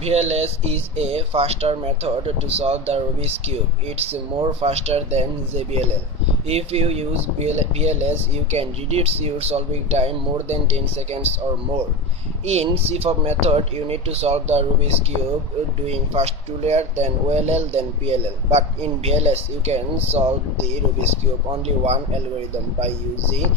VLS is a faster method to solve the Rubik's Cube. It's more faster than ZBLL. If you use VLS, you can reduce your solving time more than 10 seconds or more. In CFOP method, you need to solve the Rubik's Cube doing first two then OLL, then PLL. But in VLS, you can solve the Rubik's Cube only one algorithm by using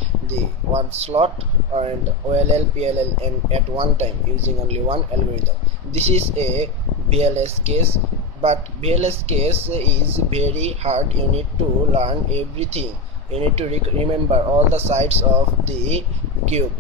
the one slot and OLL, PLL and at one time using only one algorithm. This is a VLS case but VLS case is very hard. You need to learn everything. You need to remember all the sides of the cube.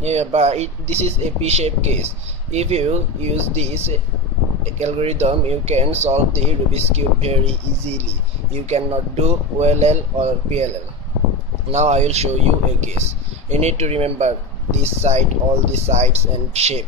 Yeah, but it, this is a p-shaped case. If you use this algorithm you can solve the Rubik's cube very easily. You cannot do OLL or PLL now I will show you a case. You need to remember this side all the sides and shape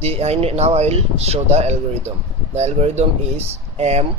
the I, now I will show the algorithm. The algorithm is M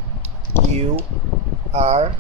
U R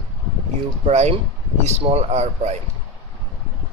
U prime small r prime.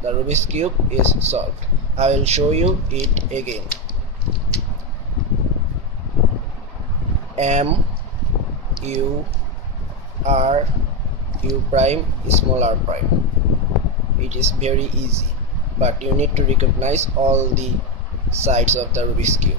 The Rubik's cube is solved. I will show you it again. M U R U prime small r prime. It is very easy but you need to recognize all the sides of the Rubik's cube